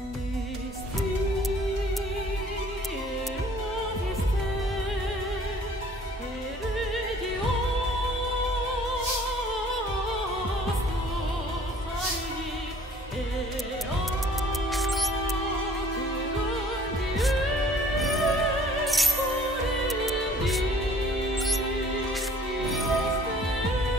You.